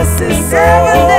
Mississippi.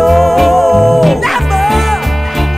So. Never.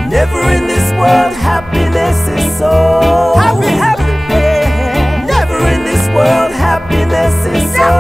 Never in this world, happiness is so. Happy, happy. Yeah. Never in this world, happiness is so.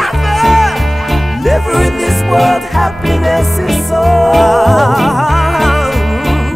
Never. Never in this world, happiness is so.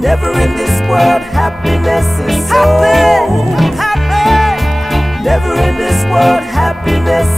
Never in this world, happiness is so. Happy. Happy. Never in this world, happiness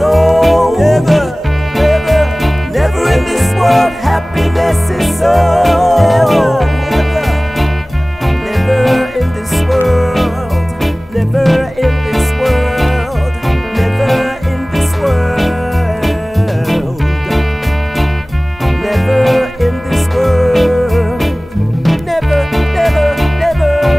Never. Never. Never in this world,